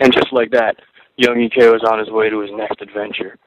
And just like that, young EK was on his way to his next adventure.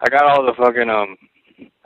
I got all the fucking um,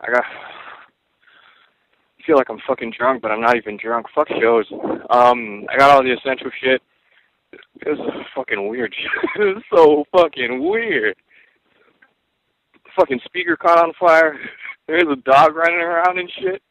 I got. I feel like I'm fucking drunk, but I'm not even drunk. Fuck shows. Um, I got all the essential shit. It was fucking weird. it was so fucking weird. Fucking speaker caught on fire. There's a dog running around and shit.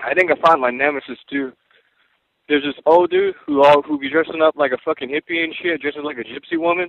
I think I found my nemesis too. There's this old dude who all who be dressing up like a fucking hippie and shit, dressing like a gypsy woman,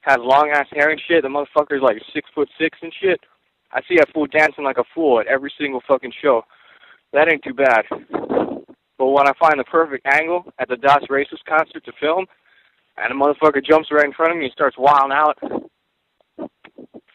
has long ass hair and shit. The motherfucker's like six foot six and shit. I see that fool dancing like a fool at every single fucking show. That ain't too bad. But when I find the perfect angle at the Das Racist concert to film, and the motherfucker jumps right in front of me and starts wilding out,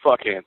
fuck him.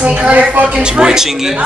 It's your boy Chingy.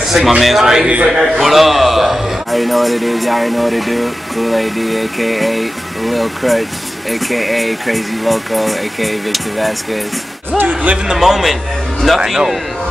This is my man's right here. What up? I already know what it is, y'all already know what to do. Kool AD, aka Lil Crutch, aka Crazy Loco, aka Victor Vazquez. Dude, live in the moment. Nothing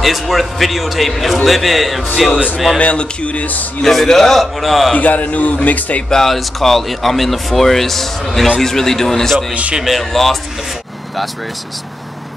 is worth videotaping. Just live it and feel So it, this is man. my man Lakutis. You Live know, it up. got- What up? He got a new mixtape out. It's called I'm in the Forest. You know, he's really doing his Dope thing. shit, man. Lost in the forest. That's racist.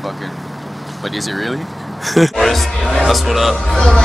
Fucking. But is it really? Forest. That's what up.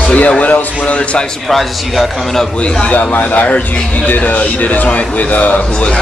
So yeah, what else? What other types of projects you got coming up? With you got lined? I heard you you did a you did a joint with uh who was it?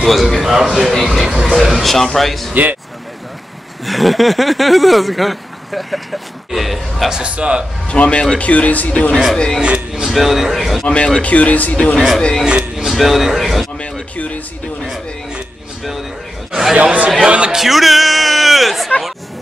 Who was it? Again? Sean Price. Yeah. Yeah, that's what's up. My man Lakutis, he doing his thing in the building. My man Lakutis, he doing his thing in the building. My man Lakutis, he doing his thing in the building. Yo, it's your boy the cutest.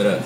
What up?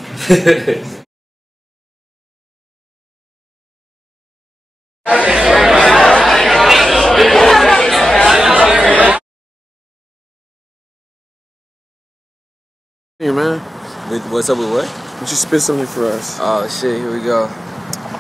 Here, man. With, what's up with what? Would you spit something for us? Oh shit, here we go.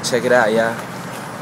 Check it out, yeah.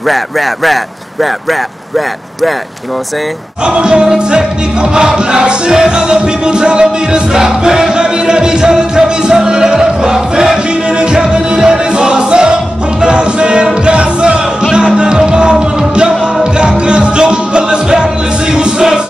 Rap, rap, rap, rap, rap, rap, rap. You know what I'm saying? I'm a modern technique, I'm out now shit. Other people telling me to stop it. Maybe they be telling, tell me something that I'm profit. Keenan and Kevin and that is awesome. I'm not man, I'm gossip. Not that I'm all when I'm done, I don't got guns, dope. But let's battle and see who's first.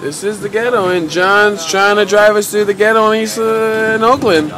This is the ghetto, and John's trying to drive us through the ghetto in East uh, in Oakland.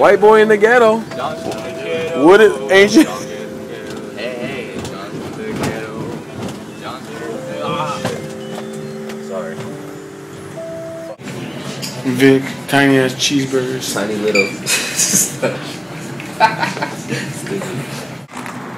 White boy in the ghetto. What it ain't you? Vic, tiny ass cheeseburgers. Tiny little.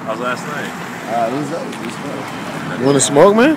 How's last night? Uh, it was up. It was fun. You want to smoke, man?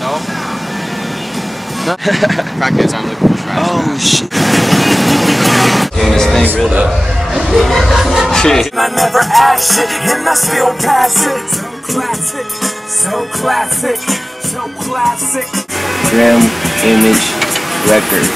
No. Crackheads aren't looking for trash. Oh shit. Doing this real up. I never ask shit, and I still pass it. So classic, so classic, so classic. Grimm Image Records.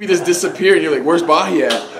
You just disappear, and you're like, "Where's Bahi at?"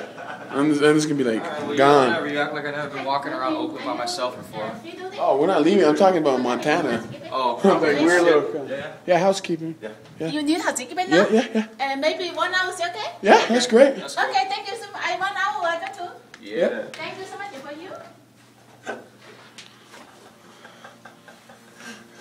And this, and this gonna be like gone. You act like I've never been walking around Oakland by myself before. Oh, we're not leaving. I'm talking about Montana. Oh, oh like we're a little. Yeah, housekeeping. Yeah. yeah. You need housekeeping Yeah, now? yeah, yeah. And maybe one hour is okay? Yeah, that's great. Okay, thank you so much. I one hour I got to. Yeah. Thank you so much for you.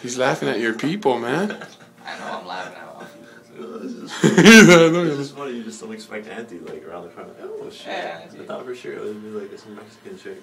He's laughing at your people, man. He's like, "No, It's just funny, you just don't expect Auntie like around the corner. Oh shit. Yeah, I thought for sure it would be like some Mexican chick.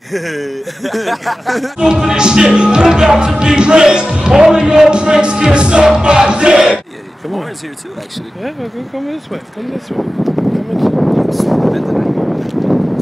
Stupid as shit, I'm about to be rich. All of your pricks get sucked by dick. Come on. here too, actually. Yeah, come, come this way. Come this way. Come this way.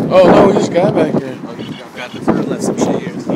Oh no, we just got back here. Oh, I got the third left some shit here. Hidden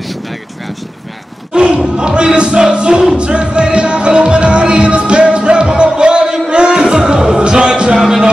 in a bag of trash in the van. I'm reading stuff Zoom, translated out Illuminati in his parents'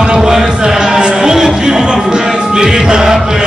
driving on a Wednesday. Spooky, my friends be happy.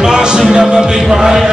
I should never be right.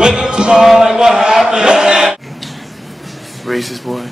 Wake up tomorrow like what happened? Racist boy.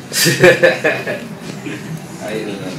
I didn't know.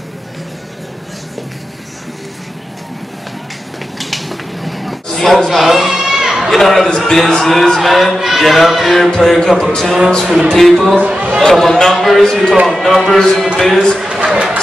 You know how this biz is, man. Get up here, play a couple tunes for the people. A couple numbers, we call them numbers in the biz.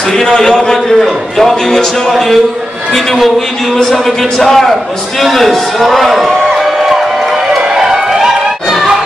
So you know, y'all, y'all do what y'all do. We do what we do. Let's have a good time. Let's do this. All right.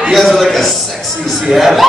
You guys are like a sexy Seattle.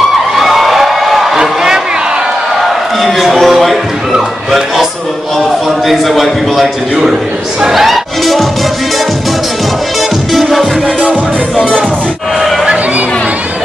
Even more white people, but also all the fun things that white people like to do are here. So.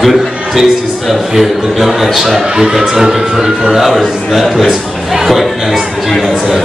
Good, tasty stuff here at the donut shop that's open 24 hours. Isn't that place quite nice that you guys have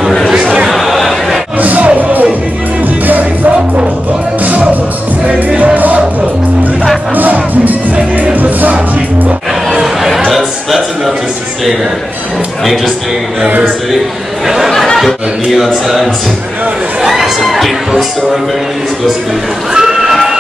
That's that's enough to sustain an interesting, diverse city. Uh, neon signs. There's a big bookstore apparently. It's supposed to be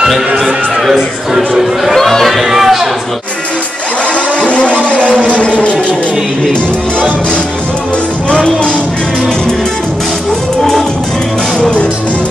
Pendleton's. I guess it's pretty cool. As much.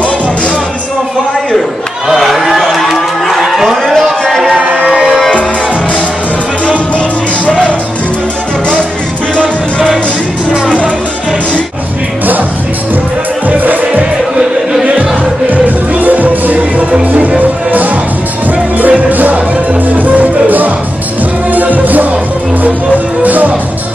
Oh my God, it's on fire! All right, everybody,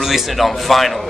releasing it on vinyl,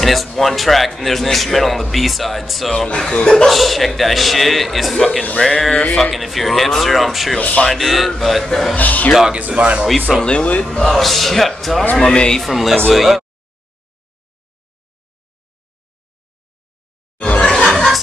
and it's one track, and there's an instrumental on the B side. So check that shit. It's fucking rare. Fucking if you're a hipster, I'm sure you'll find it. But your dog is vinyl. Are you from Linwood? Yeah, dog. My man. You from Linwood?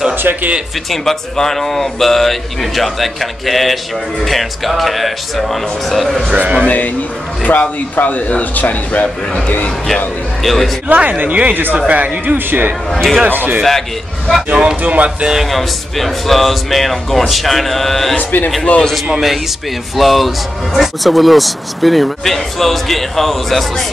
So check it, 15 bucks of vinyl, but you can drop that kind of cash. Your parents got cash, so I know what's up. That's my man. You probably probably the illest Chinese rapper in the game. Yeah, illest. You lying then? You ain't just a fan. You do shit. You Dude, does I'm shit. a faggot. You know, I'm doing my thing. I'm spitting flows, man. I'm going China. He's spitting flows. That's my man. He's spitting flows. What's up with little s- spinning, man? Spitting flows, getting hoes. That's what's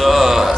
up.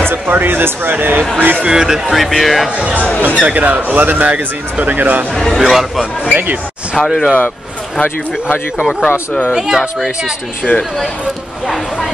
It's a party this Friday. Free food, free beer. Come check it out. 11 magazines putting it on. It'll be a lot of fun. Thank you. How did uh, how'd you how'd you come across uh, Das Racist and shit?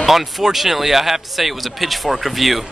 Unfortunately, I have to say it was a pitchfork review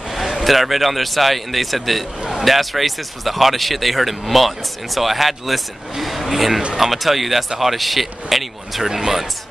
that I read on their site, and they said that That's Racist was the hottest shit they heard in months, and so I had to listen. And I'm gonna tell you, that's the hottest shit anyone's heard in months.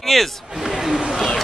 Thing is,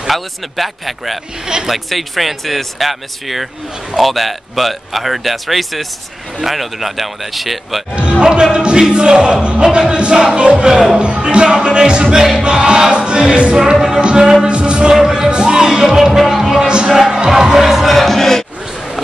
I listen to backpack rap, like Sage Francis, Atmosphere, all that. But I heard That's Racist. I know they're not down with that shit, but I'm at the Pizza I'm at the Taco Bell. The combination made my eyes bleed. Serving the nervous for serving MC. I'm a rock on a strap. My friends let me.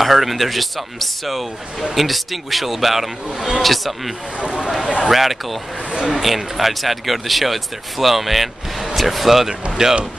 I heard them and there's just something so indistinguishable about them, just something radical. And I just had to go to the show. It's their flow, man. It's their flow. They're dope.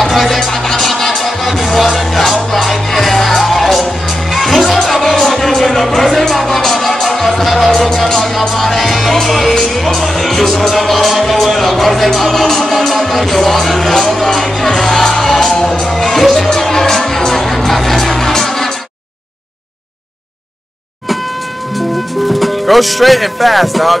Go straight and fast, dog.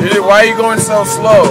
You- Why are you going so slow?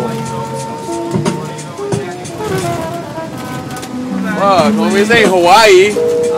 Fuck, homie, this ain't Hawaii.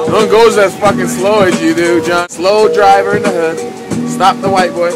No one goes as fucking slow as you do, John. Slow driver in the hood. Stop the white boy.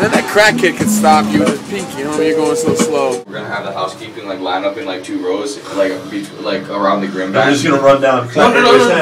Then that crack kid can stop you with his pink, you know, you're going so slow. We're gonna have the housekeeping like line up in like two rows, like be, like around the grim. I'm just gonna run down. No, no, no, no,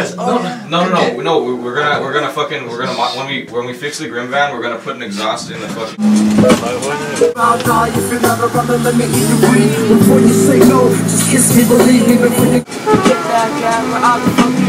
no, no, no, no. We're gonna we're gonna fucking we're gonna when we when we fix the grim van, we're gonna put an exhaust in the fucking. Before you say no, just out the fucking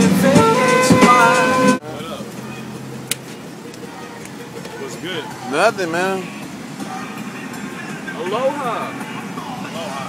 good? Nothing, man. Aloha. Aloha.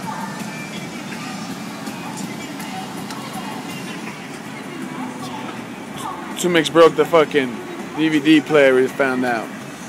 Tumix broke the fucking DVD player we found out.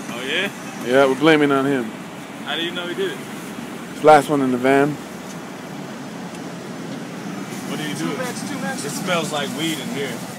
Oh, yeah? Yeah, we're blaming on him. How do you know he did it? It's last one in the van. What do you do? Two two. It smells like weed in here.